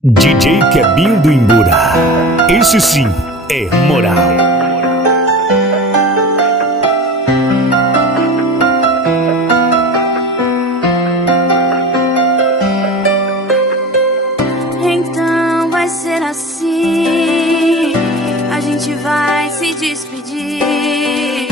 DJ Kebinho do Imbura. Esse sim é moral. Então vai ser assim. A gente vai se despedir.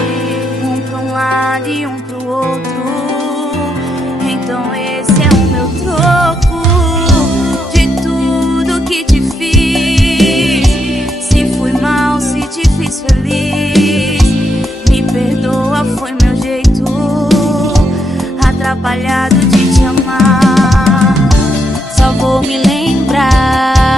Um pra um lado e um pro outro. Então é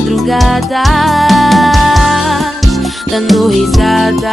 madrugadas, dando risadas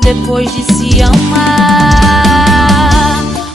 depois de se amar.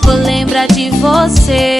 Vou lembrar de você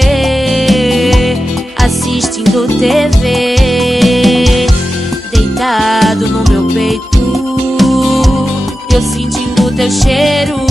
assistindo TV, deitado no meu peito, eu sentindo teu cheiro.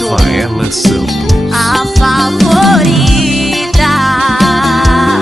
Rafaela Santos. A favorita.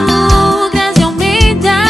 Do Brasil Almeida.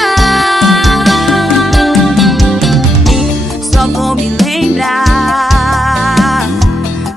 Só vou me lembrar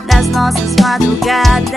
Das nossas madrugadas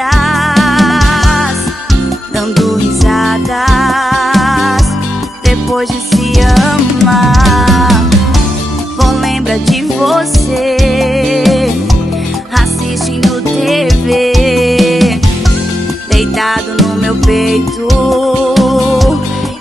Dando risadas Depois de se amar. Vou lembrar de você TV Deitado no meu peito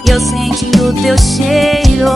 E eu sentindo teu cheiro